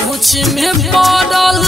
में पड़ल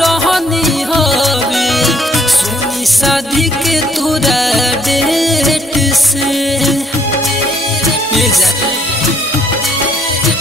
रहनी हवे सुनी शादी के तोरा डेट से।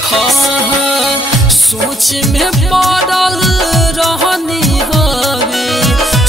हाँ हाँ सोच में पड़ल रहनी हवे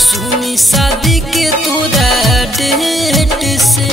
सुनी शादी के तोरा डेट से।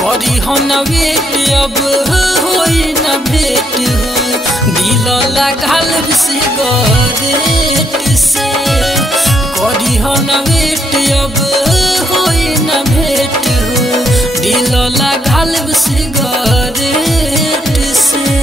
करी हो न वेट, अब होई न भेट हो। दिल लगाल से गेट से। करी हो न भेट, अब हो न भेट। हो दिल लगाल से गेट से।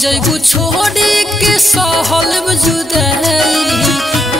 जैबू छोड़ी के सहल जुदाई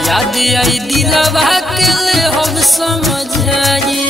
याद आई दिलवा के ले हम समझाई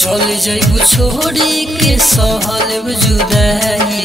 चल जैबू छोड़ी के सहल जुदाई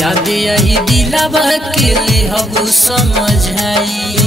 याद आई दिलवा के ले हम समझाई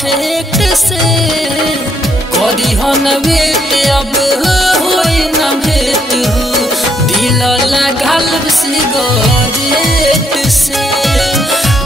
परफेक्ट से करी हो न अब न भेट हो दिल लगाल सिगरेट से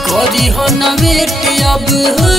करी हो न अब होई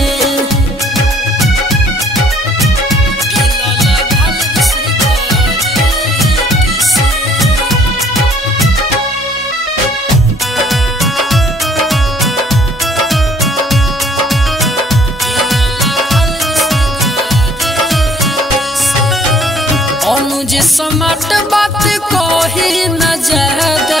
अनुज समाट बात कही न ज़्यादा,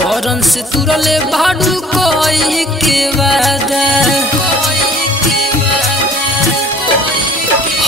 करन से तुरले भाड़ू कोई के वादा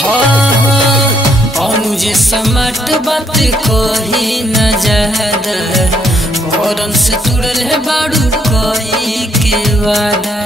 हाँ हाँ समाट बात कही न ज़्यादा, करन से तुरले भाड़ू कोई के वादा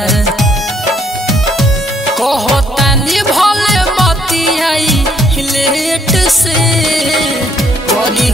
कहतानी भले बतियाई लेट से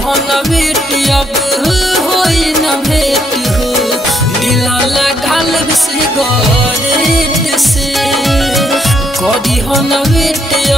करी हो न अब हो न भेट हो। दिला लगाल से गरेट से करी हो न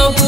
अब